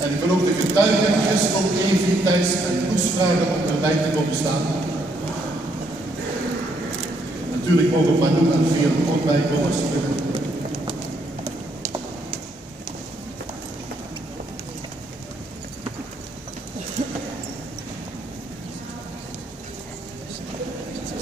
En ik wil ook de getuigen Christel, Evi, Thijs en Koes vragen om erbij te komen staan. Natuurlijk mogen Manu en Veer er ook bij komen willen.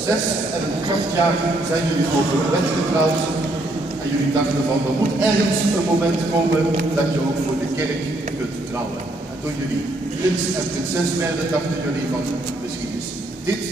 Zes en een jaar zijn jullie over de wet getrouwd. En jullie dachten van, er moet ergens een moment komen dat je ook voor de kerk kunt trouwen. En toen jullie prins en prinses werden, dachten jullie van, misschien is dit,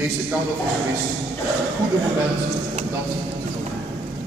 deze carnavalsfeest, het goede moment om dat te doen.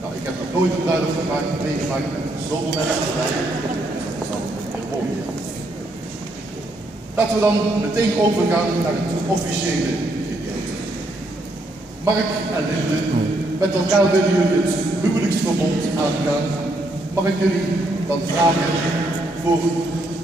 Nou, ik heb nog nooit een bruiloft gemaakt, meegemaakt met zoveel mensen erbij. Dat is al heel. Laten we dan meteen overgaan naar het officiële gedeelte. Mark en Linde, met elkaar willen jullie het huwelijksverbond aangaan. Mag ik jullie dan vragen voor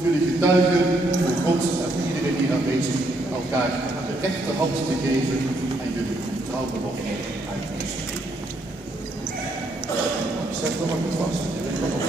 jullie getuigen, voor God en voor iedereen hier aanwezig, elkaar de rechterhand te geven en jullie trouwbelofte uit te spreken. Zet nog maar goed vast, je weet nog.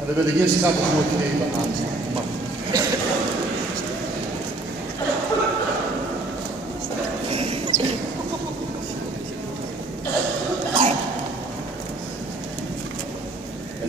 En dan wil ik eerst graag het woord geven aan Mark.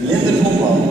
Linde Koopman,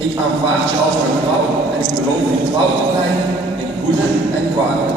ik aanvaard je als mijn vrouw en ik beloof je trouw te blijven in goede en kwade,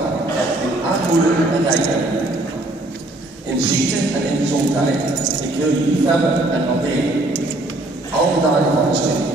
in armoede en rijkdom, in ziekte en in gezondheid. Ik wil je lief hebben en waarderen, alle dagen van het leven.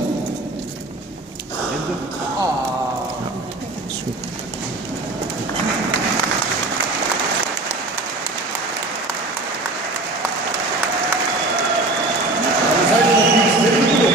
We zijn er nog niet stil.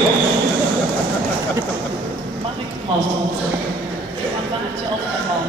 Mastelt. Ik aanvaard je als mijn man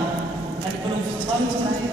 en ik beloof trouw te blijven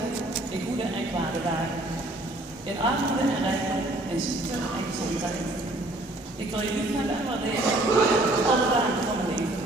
in goede en kwade dagen. In armoede en rijkdom, in ziekte en gezondheid. Ik wil je lief hebben en waarderen, alle dagen van mijn leven.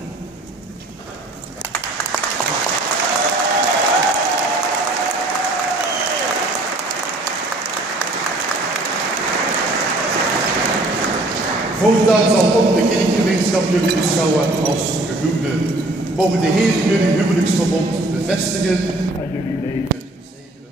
Voortaan zal ook de kerkgemeenschap jullie beschouwen als gehuwden. Mogen de Heer jullie huwelijksverbond bevestigen en jullie leven zegenen.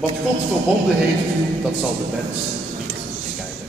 Wat God verbonden heeft, dat zal de mens niet scheiden.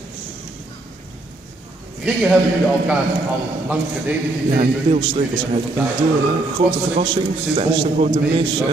Ringen hebben jullie elkaar al lang geleden Ja, gegeven. in Peelstrekers in Deurne. Grote verrassing. Tijdens de grote mis eh,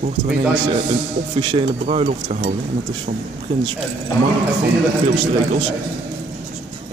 wordt er ineens eh, een officiële bruiloft gehouden. En dat is van prins Mark van Peelstrekels.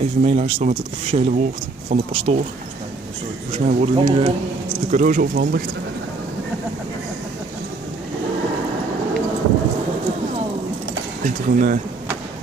Even meeluisteren met het officiële woord van de pastoor. Volgens mij worden nu eh, de cadeaus overhandigd. Komt er een, eh,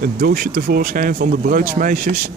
een doosje tevoorschijn van de bruidsmeisjes.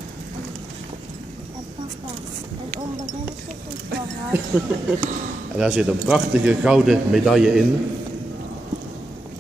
En daar zit een prachtige gouden medaille in.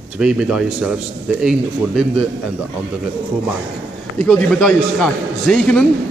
Twee medailles zelfs. De een voor Linde en de andere voor Mark. Ik wil die medailles graag zegenen.